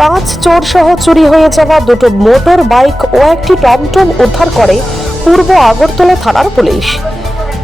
পাঁচ চোর সহ চুরি হয়ে যাওয়া দুটো মোটর বাইক ও একটি টমটম উদ্ধার করে পূর্ব আগরতলা থানার পুলিশ।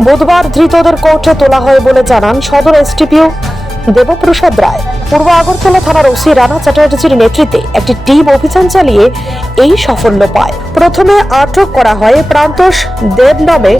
বুধবার ধৃতদের কোর্টে তোলা হয় বলে জানান সদর এসটিপিও দেবপ্রসাদ রায়। পূর্ব আগরতলা থানার ওসি রানা চ্যাটার্জির নেতৃত্বে একটি টিম অভিযান চালিয়ে এই সাফল্য পায়। প্রথমে আটক করা হয় প্রান্তোষ দেব নামে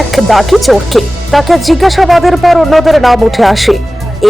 এক দাগি চোরকে। তাকে জিজ্ঞাসাবাদের পর অন্যদের নাম উঠে আসে।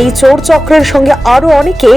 এই চোর চক্রের সঙ্গে আরও অনেকে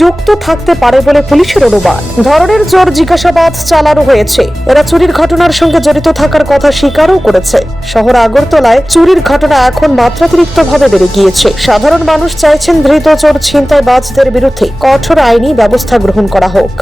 যুক্ত থাকতে পারে বলে পুলিশের অনুমান। ধরনের চোর জিজ্ঞাসাবাদ চালানো হয়েছে। এরা চুরির ঘটনার সঙ্গে জড়িত থাকার কথা স্বীকারও করেছে। শহর আগরতলায় চুরির ঘটনা এখন মাত্রাতিরিক্ত ভাবে বেড়ে গিয়েছে। সাধারণ মানুষ চাইছেন ধৃত চোর ছিনতাইবাজদের বিরুদ্ধে কঠোর আইনি ব্যবস্থা গ্রহণ করা হোক।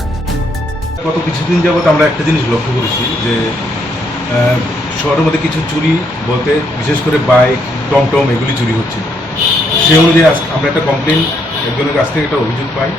গত কিছুদিন যাবৎ আমরা একটা জিনিস লক্ষ্য করেছি যে শহরের মধ্যে কিছু চুরি বলতে বিশেষ করে বাইক, টমটম এগুলি চুরি হচ্ছে। সেই অনুযায়ী আমরা একটা কমপ্লেন একজনের কাছ থেকে একটা অভিযোগ পাই।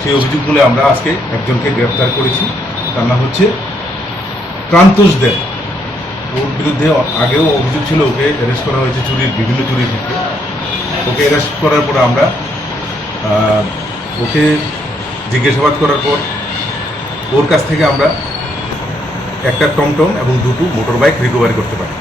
সেই অভিযোগ বলে আমরা আজকে একজনকে গ্রেপ্তার করেছি। তার নাম হচ্ছে প্রান্তোষ দেব। ওর বিরুদ্ধে আগেও অভিযোগ ছিল, ওকে অ্যারেস্ট করা হয়েছে চুরির, বিভিন্ন চুরির ক্ষেত্রে। ওকে অ্যারেস্ট করার পর আমরা ওকে জিজ্ঞাসাবাদ করার পর ওর কাছ থেকে আমরা একটা টমটম এবং দুটো মোটর বাইক রিকভারি করতে পারি।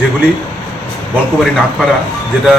যেগুলি বনকুমারী নাগপাড়া, যেটা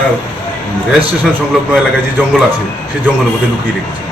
রেল স্টেশন সংলগ্ন এলাকায় যে জঙ্গল আছে, সেই জঙ্গলের মধ্যে লুকিয়ে রেখেছে।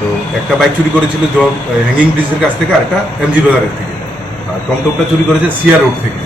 তো একটা বাইক চুরি করেছিল হ্যাঙ্গিং ব্রিজের কাছ থেকে, আরেকটা এমজি বাজারের থেকে। আর টমটমটা চুরি করেছে সিআর রোড থেকে।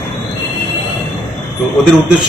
তো ওদের উদ্দেশ্য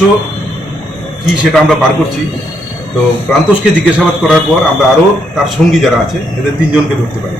কি সেটা আমরা বার করছি। তো প্রান্তোষকে জিজ্ঞাসাবাদ করার পর আমরা আরও তার সঙ্গী যারা আছে, এদের তিনজনকে ধরতে পারি।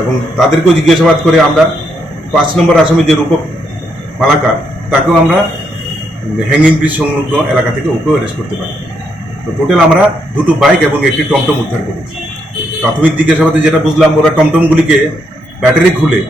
এবং তাদেরকেও জিজ্ঞাসাবাদ করে আমরা পাঁচ নম্বর আসামি যে রূপক মালাকার, তাকেও আমরা হ্যাঙ্গিং ব্রিজ সংলগ্ন এলাকা থেকে ওকেও অ্যারেস্ট করতে পারি। তো টোটাল আমরা দুটো বাইক এবং একটি টমটম উদ্ধার করেছি। প্রাথমিক জিজ্ঞাসাবাদে যেটা বুঝলাম ওরা টমটমগুলিকে ব্যাটারি খুলে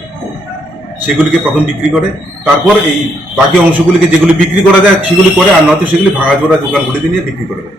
সেগুলিকে প্রথম বিক্রি করে তারপর এই বাকি অংশগুলিকে যেগুলি বিক্রি করা যায় সেগুলি করে আর নয়তো সেগুলি ভাঙাচোরা দোকানগুলিতে নিয়ে বিক্রি করে দেয়।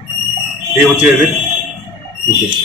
এই হচ্ছে এদের উদ্দেশ্য।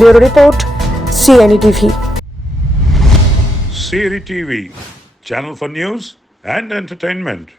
Bureau report CNE TV. Siri TV, channel for news and entertainment.